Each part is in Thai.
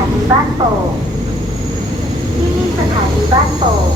านีบ้านโป่งที่นี่สถานีบ้านโป่ง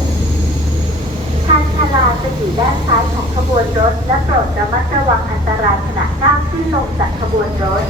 ชานชาลาจะอยู่ด้านซ้ายของขบวนรถ และโปรดระมัดระวังอันตรายขณะก้าวขึ้นลงจากขบวนรถ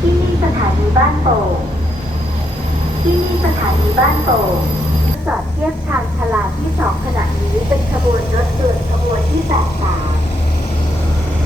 ที่นี่สถานีบ้านโป่งที่นี่สถานีบ้านโป่งจอดเทียบชานชาลาที่สองขณะนี้เป็นขบวนรถด่วนขบวนที่แปดสาม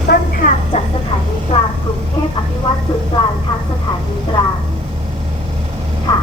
ต้นทางจากสถานีกลางกรุงเทพอภิวัตจุดกลางทางสถานีตรังค่ะ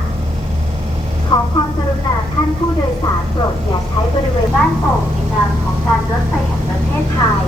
ข อความกรุณาท่านผู้โดยสารโปรดอย่าใช้บริเวณบ้านโป่งในนามของการรถไฟแห่งประเทศไทย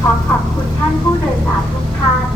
ขอขอบคุณท่านผู้โดยสารทุกท่าน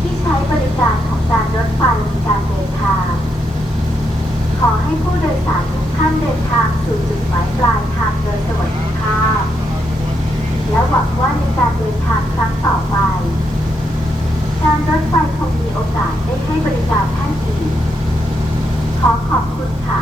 ที่ใช้บริการของการรถไฟในการเดินทาง ขอให้ผู้โดยสารทุกท่านเดินทางสู่จุดหมายปลายทางโดยสวัสดิภาพ และหวังว่าในการเดินทางครั้งต่อไป การรถไฟคงมีโอกาสได้ให้บริการท่านอีก คุณค่ะ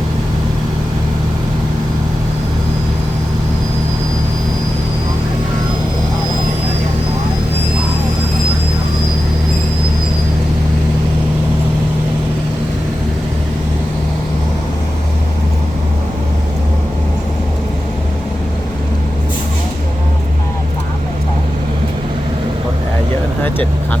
รถแอร์เยอะนะฮะเจ็ดคัน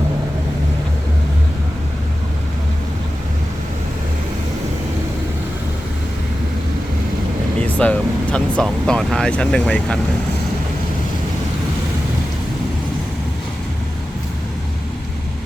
มีเสริมชั้นสองต่อท้ายชั้นหนึ่งไปอีกคันนึง